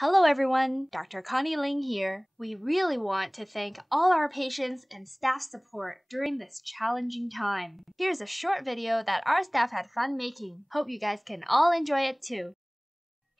Hello everyone, Dr. Connie Ling here. We really want to thank all our patients and staff support during this challenging time. Here's a short video that our staff had fun making. Hope you guys can all enjoy it too.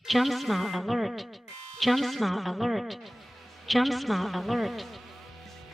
Jump smile alert. Jump smile alert. Jump smile alert.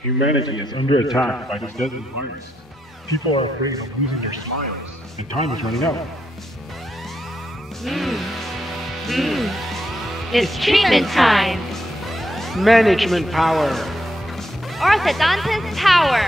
Humanity is under attack by this deadly virus. People are afraid of losing their smiles, and time is running out. Hmm. Hmm. It's treatment time. Management power. Orthodontist power.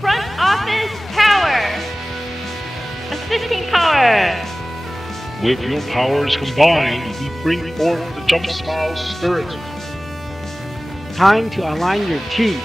Front office power. Assisting power. With your powers combined, we bring forth the Jump Smile spirit. Time to align your teeth.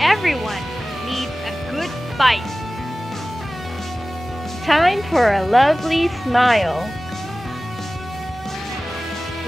Everyone needs a good bite. Time for a lovely smile.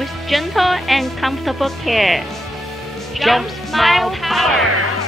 With gentle and comfortable care. Jump Smile Power!